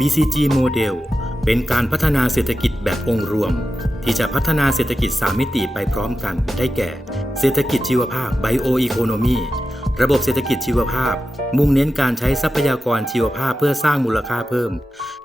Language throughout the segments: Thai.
BCG โมเดลเป็นการพัฒนาเศรษฐกิจแบบองค์รวม ที่จะพัฒนาเศรษฐกิจ 3 มิติไปพร้อมกัน ได้แก่ เศรษฐกิจชีวภาพ Bio Economy ระบบเศรษฐกิจชีวภาพ มุ่งเน้นการใช้ทรัพยากรชีวภาพเพื่อสร้างมูลค่าเพิ่ม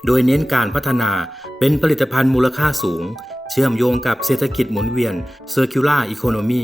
โดยเน้นการพัฒนาเป็นผลิตภัณฑ์มูลค่าสูง เชื่อมโยงกับเศรษฐกิจหมุนเวียน Circular Economy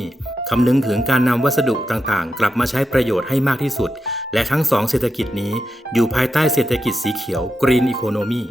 คำนึงถึงการนำวัสดุต่างๆ กลับมาใช้ประโยชน์ให้มากที่สุด และทั้งสองเศรษฐกิจนี้อยู่ภายใต้เศรษฐกิจสีเขียว Green Economy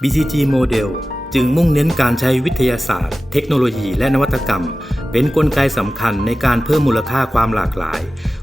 BCG โมเดลจึงมุ่งเน้นการใช้วิทยาศาสตร์ เทคโนโลยีและนวัตกรรม เป็นนกลไกสำคัญในการเพิ่มมูลค่าความหลากหลาย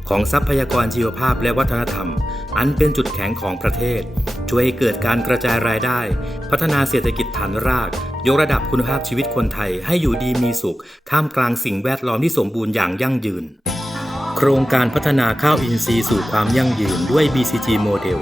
ของทรัพยากรชีวภาพและวัฒนธรรม อันเป็นจุดแข็งของประเทศ ช่วยให้เกิดการกระจายรายได้ พัฒนาเศรษฐกิจฐานราก ยกระดับคุณภาพชีวิตคนไทยให้อยู่ดีมีสุข ท่ามกลางสิ่งแวดล้อมที่สมบูรณ์อย่างยั่งยืน โครงการพัฒนาข้าวอินทรีย์สู่ความยั่งยืนด้วย BCG โมเดล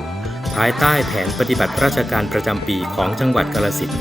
ภายใต้แผนปฏิบัติราชการประจำปีของจังหวัดกาฬสิน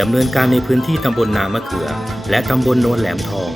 ดำเนินการในพื้นที่ตำบลนามะเขือ และตำบลโนนแหลมทอง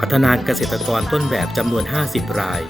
พัฒนาเกษตรกรต้นแบบจำนวน 50 ราย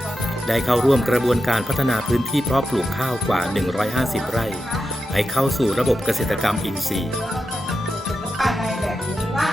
ได้เข้าร่วมกระบวนการพัฒนาพื้นที่เพาะปลูกข้าวกว่า 150 ไร่ให้เข้าสู่ระบบเกษตรกรรมอินทรีย์อะไรแบบนี้ว่า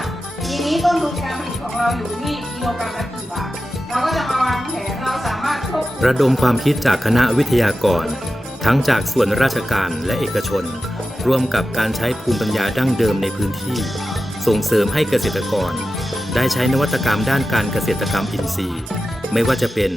ทีนี้ต้นทุนการผลิตของเราอยู่ที่กิโลกรัมละกี่บาทเราก็จะมาวางแผนเราสามารถควบคุมระดมความคิดจากคณะวิทยากร ทั้งจากส่วนราชการและเอกชน ร่วมกับการใช้ภูมิปัญญาดั้งเดิมในพื้นที่ ส่งเสริมให้เกษตรกร ได้ใช้นวัตกรรมด้านการเกษตรกรรมอินทรีย์ ไม่ว่าจะเป็น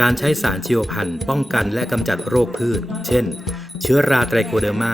การใช้สารชีวพันธุ์ป้องกันและกำจัดโรคพืช เช่น เชื้อราไตรโคเดอร์มา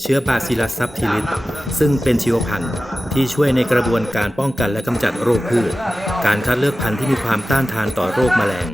เชื้อบาซิลัสซับทิลิสซึ่งเป็นชีวพันธุ์ที่ช่วยในกระบวนการป้องกันและกำจัดโรคพืช การคัดเลือกพันธุ์ที่มีความต้านทานต่อโรคแมลง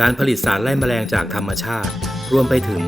การผลิตสารไล่แมลงจากธรรมชาติ รวมไปถึง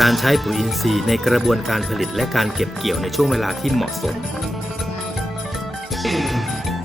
การใช้ปุ๋ยอินทรีย์ในกระบวนการผลิตและการเก็บเกี่ยวในช่วงเวลาที่เหมาะสม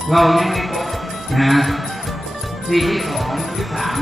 เรายังไม่ครบนะฮะปีที่สองที่สาม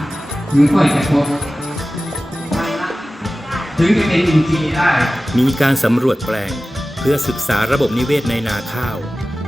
ถึงค่อยจะครบถึงจะเป็นอินทรีย์ได้ มีการสำรวจแปลง เพื่อศึกษาระบบนิเวศในนาข้าว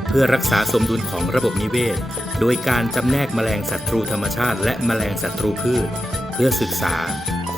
เพื่อรักษาสมดุลของระบบนิเวศ โดยการจำแนกแมลงศัตรูธรรมชาติ และแมลงศัตรูพืช เพื่อศึกษา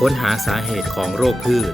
ค้นหาสาเหตุของโรคพืช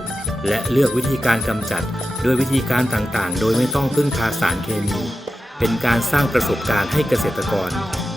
และเลือกวิธีการกำจัดด้วยวิธีการต่างๆ โดยไม่ต้องพึ่งพาสารเคมี เป็นการสร้างประสบการณ์ให้เกษตรกร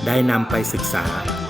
ได้นำไปศึกษา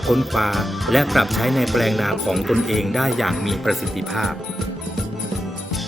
ค้นคว้าและปรับใช้ในแปลงนาของตนเองได้อย่างมีประสิทธิภาพ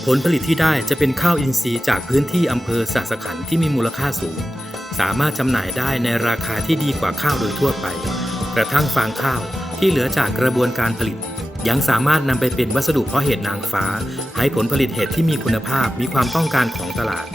ผลผลิตที่ได้จะเป็นข้าวอินทรีย์จากพื้นที่อำเภอสะสขันที่มีมูลค่าสูง สามารถจำหน่ายได้ในราคาที่ดีกว่าข้าวโดยทั่วไป กระทั่งฟางข้าวที่เหลือจากกระบวนการผลิต ยังสามารถนำไปเป็นวัสดุเพาะเห็ดนางฟ้า ให้ผลผลิตเห็ดที่มีคุณภาพมีความต้องการของตลาด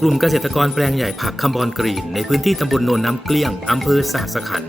กลุ่มเกษตรกรแปลงใหญ่ผักคำบอนกรีน ในพื้นที่ตำบลโนนน้ำเกลี้ยงอำเภอสะสขัน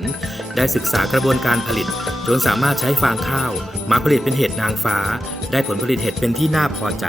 ได้ศึกษากระบวนการผลิต จนสามารถใช้ฟางข้าว มาผลิตเป็นเห็ดนางฟ้า ได้ผลผลิตเห็ดเป็นที่น่าพอใจ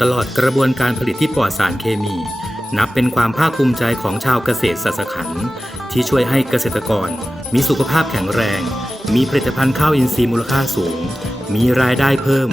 ตลอดกระบวนการผลิตที่ปลอดสารเคมี นับเป็นความภาคภูมิใจของชาวเกษตรสะสขัน ที่ช่วยให้เกษตรกร มีสุขภาพแข็งแรง มีผลิตภัณฑ์ข้าวอินทรีย์มูลค่าสูง มีรายได้เพิ่ม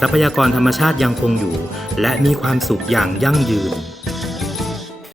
ทรัพยากรธรรมชาติยังคงอยู่ และมีความสุขอย่างยั่งยืน